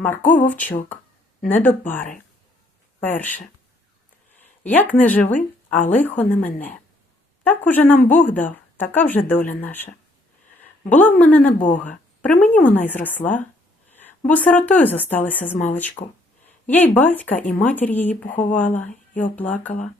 Марко Вовчок. Не до пари. Перше. Як не живи, а лихо не мене. Так уже нам Бог дав, така вже доля наша. Була в мене не Бога, при мені вона й зросла, бо сиротою зосталася з маличку. Я й батька, і матір її поховала і оплакала.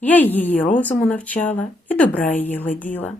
Я й її розуму навчала, і добра її гляділа.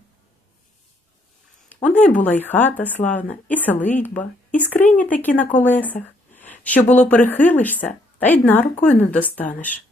У неї була і хата славна, і селидьба, і скрині такі на колесах, що було перехилишся, та й дна рукою не достанеш.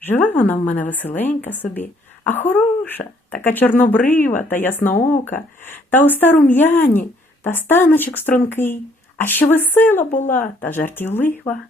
Живе вона в мене веселенька собі, а хороша, така чорнобрива та ясноока, та у стару м'яні, та станочок стрункий, а що весела була та жартівлива.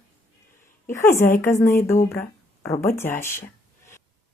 І хазяйка з неї добра, роботяща.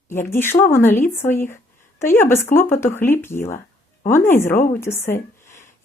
Як дійшла вона літ своїх, то я без клопоту хліб їла. Вона й зробить усе,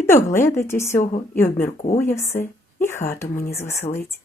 і догледить усього, і обміркує все, і хату мені звеселить.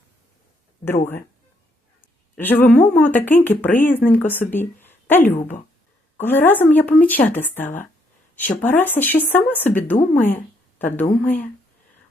Друге. Живемо ми отакеньки призненько собі та любо. Коли разом я помічати стала, що Парася щось сама собі думає та думає,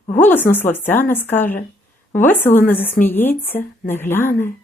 голосно словця не скаже, весело не засміється, не гляне,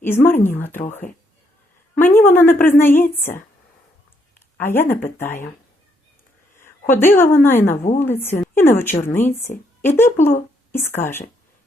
і змарніла трохи. Мені вона не признається, а я не питаю. Ходила вона і на вулицю, і на вечорниці, і було, і скаже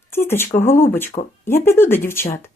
Тіточко, голубочко, я піду до дівчат.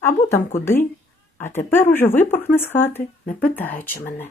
Або там куди, а тепер уже випорхне з хати, не питаючи мене.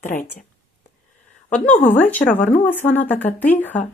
Третє. Одного вечора вернулась вона така тиха,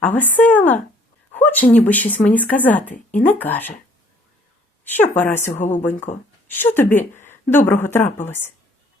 а весела, хоче ніби щось мені сказати, і не каже. Що, Парасю, голубонько, що тобі доброго трапилось?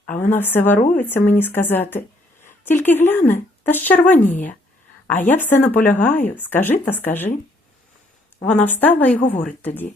А вона все варується мені сказати. Тільки гляне та щервоніє, а я все наполягаю, скажи та скажи. Вона встала і говорить тоді.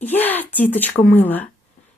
Я, тіточко мила,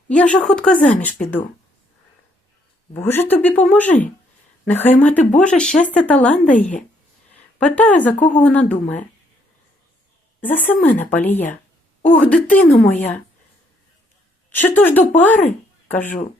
я вже хутко заміж піду. Боже тобі поможи. Нехай мати Боже щастя талан дає. Питаю, за кого вона думає. За Семена Палія. Ох, дитино моя. Чи то ж до пари? кажу.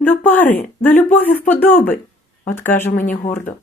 До пари, до любові вподоби, от каже мені гордо.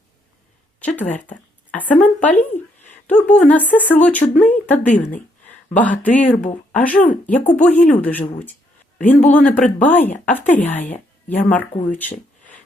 Четверте. А Семен Палій той був на все село чудний та дивний. Багатир був, а жив, як убогі люди живуть. Він було не придбає, а втеряє, ярмаркуючи.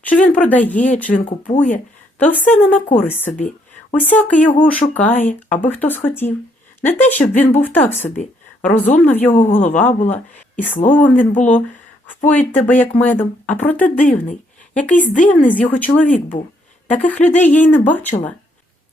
Чи він продає, чи він купує, то все не на користь собі. Усяке його шукає, аби хто схотів. Не те, щоб він був так собі. Розумна в його голова була, і словом він було впоїть тебе як медом, а проте дивний. Якийсь дивний з його чоловік був. Таких людей я й не бачила.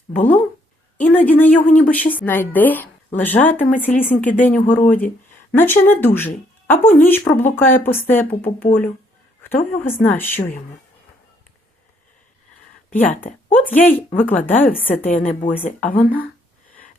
Було, іноді на його ніби щось найде, лежатиме цілісінький день у городі, наче недужий, або ніч проблукає по степу, по полю. Хто його зна, що йому? П'яте. От я й викладаю все те небозі, а вона.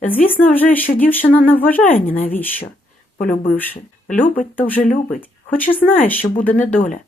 Звісно, вже, що дівчина не вважає ні навіщо, полюбивши. Любить, то вже любить, хоч і знає, що буде недоля,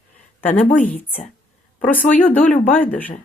та не боїться. Про свою долю байдуже.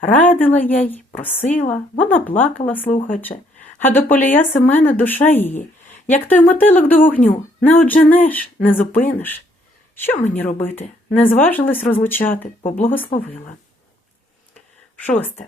Радила я й, просила, вона плакала, слухаючи, а до полія Семена душа її, як той мотилок до вогню, не одженеш, не зупиниш. Що мені робити? Не зважилась розлучати, поблагословила. Шосте.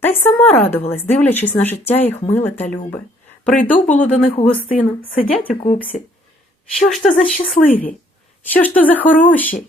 Та й сама радувалась, дивлячись на життя їх миле та любе. Прийду було до них у гостину, сидять у купсі. Що ж то за щасливі? Що ж то за хороші?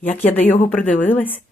Як я до його придивилась,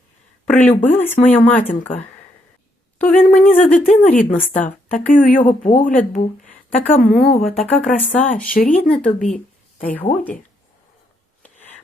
прилюбилась моя матінка. То він мені за дитину рідно став, такий у його погляд був, така мова, така краса, що рідне тобі, та й годі.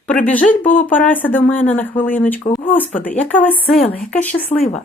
Прибіжить було Парася до мене на хвилиночку. Господи, яка весела, яка щаслива.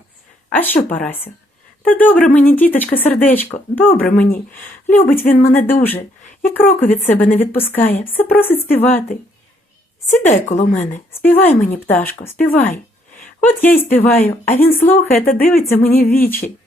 А що, Парася? Та добре мені, діточко, сердечко, добре мені. Любить він мене дуже, і кроку від себе не відпускає, все просить співати. Сідай коло мене, співай мені, пташко, співай. От я й співаю, а він слухає та дивиться мені в вічі.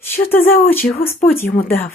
Що то за очі Господь йому дав?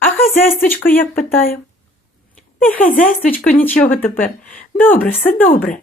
А хазяйствочко як питаю? Не хазяйствочко нічого тепер. Добре, все добре.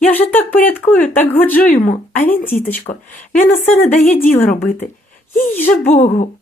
Я вже так порядкую, так годжу йому, а він, тіточко, він усе не дає діла робити. Їй же Богу.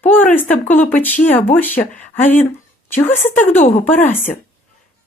Пораюсь там коло печі або що, а він чого це так довго, Парасю?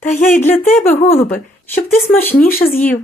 Та я й для тебе, голубе, щоб ти смачніше з'їв.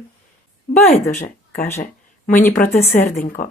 Байдуже, каже, мені про те серденько.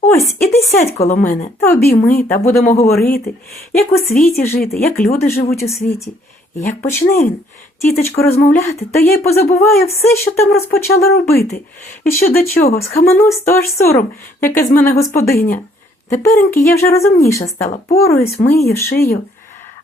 Ось, іди сядь коло мене, та обійми, та будемо говорити, як у світі жити, як люди живуть у світі. І як почне він, тіточко, розмовляти, то я й позабуваю все, що там розпочала робити. І що до чого, схаменусь, то аж сором, яка з мене господиня. Тепереньки я вже розумніша стала, поруюсь, мию, шию.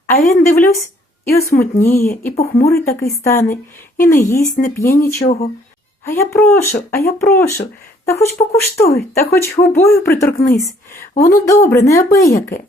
А він, дивлюсь, і осмутніє, і похмурий такий стане, і не їсть, не п'є нічого. А я прошу, а я прошу, та хоч покуштуй, та хоч губою приторкнись. Воно добре, неабияке.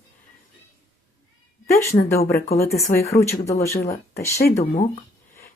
Де ж недобре, коли ти своїх ручок доложила, та ще й думок.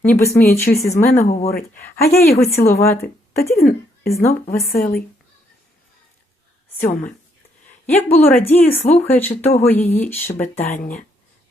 Ніби сміючись із мене говорить, а я його цілувати. Тоді він знов веселий. Сьоме. Як було радію, слухаючи того її щебетання.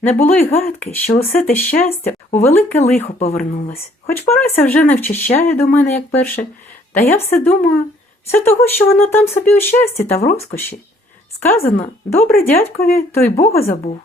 Не було й гадки, що усе те щастя у велике лихо повернулось. Хоч Парася вже не вчищає до мене, як перше, та я все думаю, все того, що вона там собі у щасті та в розкоші. Сказано, добре дядькові, той Бога забув.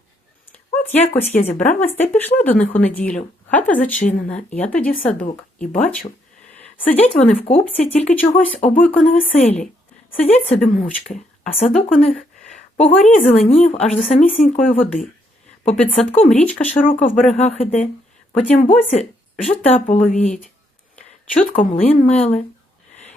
От якось я зібралась та пішла до них у неділю. Хата зачинена, я тоді в садок, і бачу. Сидять вони в купці, тільки чогось обойко невеселі. Сидять собі мовчки, а садок у них по горі зеленів аж до самісінької води. Попід садком річка широка в берегах іде, по тім боці жита половіють. Чутко млин меле.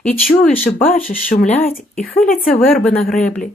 І чуєш, і бачиш, шумлять, і хиляться верби на греблі,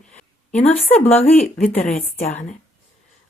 і на все благий вітерець тягне.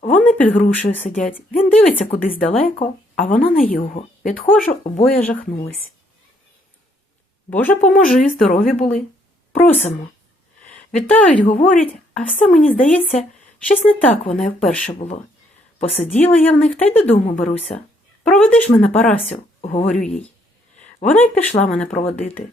Вони під грушею сидять, він дивиться кудись далеко, а вона на його. Підходжу, обоє жахнулись. Боже, поможи, здорові були. Просимо. Вітають, говорять, а все мені здається, щось не так воно, як вперше було. Посиділа я в них та й додому беруся. Проведи ж мене, Парасю, говорю їй. Вона й пішла мене проводити.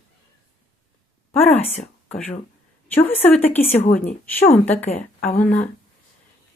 Парасю, кажу, чого це ви такі сьогодні? Що вам таке? А вона.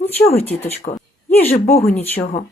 Нічого, тіточко, їй же Богу нічого.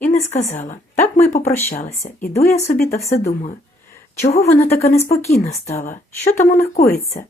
І не сказала. Так ми й попрощалися. Іду я собі та все думаю. Чого вона така неспокійна стала? Що там у них коїться?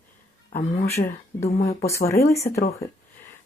А може, думаю, посварилися трохи,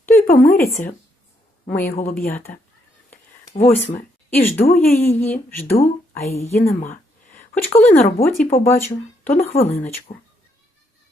то й помиряться, мої голуб'ята. Восьме. І жду я її, жду, а її нема. Хоч коли на роботі побачу, то на хвилиночку.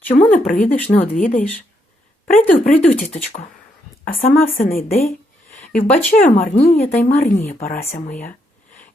Чому не прийдеш, не одвідаєш? Прийду, прийду, тіточко. А сама все не йде, і вбачаю марніє та й марніє парася моя.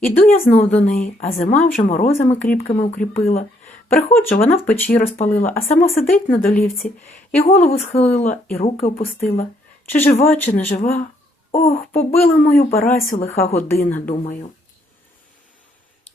Іду я знов до неї, а зима вже морозами кріпкими укріпила. Приходжу, вона в печі розпалила, а сама сидить на долівці, і голову схилила, і руки опустила. Чи жива, чи не жива? Ох, побила мою Парасю лиха година, думаю.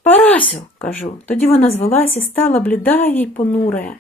Парасю, кажу, тоді вона звелась і стала бліда й понурая.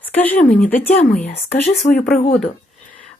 Скажи мені, дитя моє, скажи свою пригоду.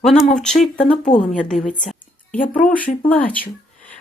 Вона мовчить та на полум'я дивиться. Я прошу і плачу.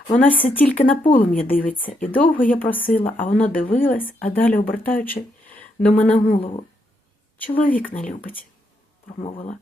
Вона все тільки на полум'я дивиться, і довго я просила, а вона дивилась, а далі, обертаючи до мене голову. Чоловік не любить, промовила.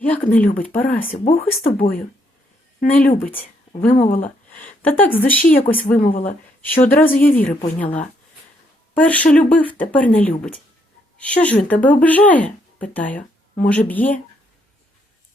Як не любить, Парасю, Бог із тобою? Не любить, вимовила, та так з душі якось вимовила, що одразу я віри поняла. Перше любив, тепер не любить. Що ж він тебе обижає? питаю. Може, б'є?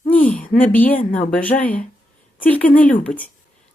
Ні, не б'є, не обижає, тільки не любить,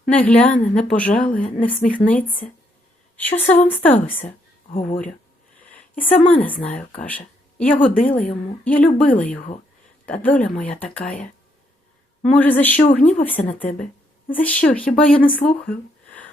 не гляне, не пожалує, не всміхнеться. Що це вам сталося? говорю. І сама не знаю, каже. Я годила йому, я любила його, та доля моя такая. Може, за що огнівався на тебе? За що? Хіба я не слухаю?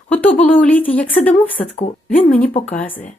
Ото було у літі, як сидимо в садку, він мені показує.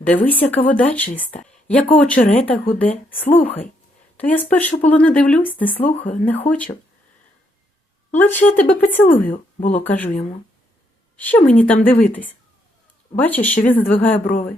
Дивись, яка вода чиста, якого черета гуде, слухай. То я спершу було не дивлюсь, не слухаю, не хочу. Лучше я тебе поцілую, було кажу йому. Що мені там дивитись? Бачиш, що він здвигає брови.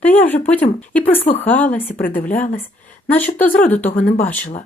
То я вже потім і прислухалась, і придивлялась, начебто зроду того не бачила.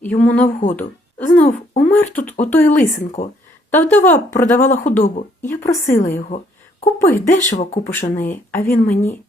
Йому на вгоду. Знов умер тут отой лисенко, та вдова продавала худобу. Я просила його купи дешево купиш у неї, а він мені.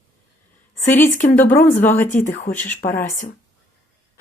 Сирітським добром збагатіти хочеш, Парасю.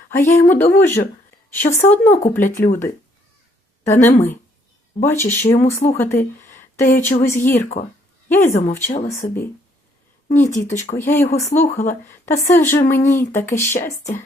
А я йому доводжу, що все одно куплять люди. Та не ми. Бачиш, що йому слухати те чогось гірко. Я й замовчала собі. Ні, тіточко, я його слухала, та все вже мені таке щастя.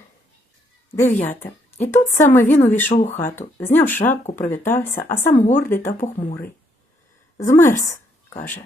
Дев'яте. І тут саме він увійшов у хату, зняв шапку, привітався, а сам гордий та похмурий. Змерз, каже.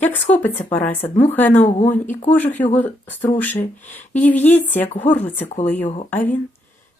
Як схопиться Парася, дмухає на огонь, і кожух його струшує, і в'ється, як горлиця коло його, а він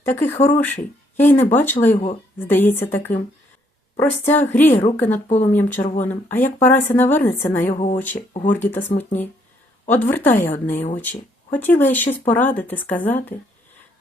Такий хороший. Я й не бачила його, здається, таким. Простяг гріє руки над полум'ям червоним, а як Парася навернеться на його очі, горді та смутні, одвертає од неї очі. Хотіла їй щось порадити, сказати,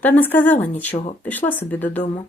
та не сказала нічого, пішла собі додому.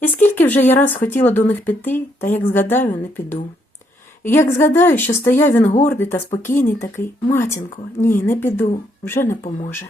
І скільки вже я раз хотіла до них піти, та як згадаю, не піду. І як згадаю, що стояв він гордий та спокійний такий, матінко, ні, не піду, вже не поможе.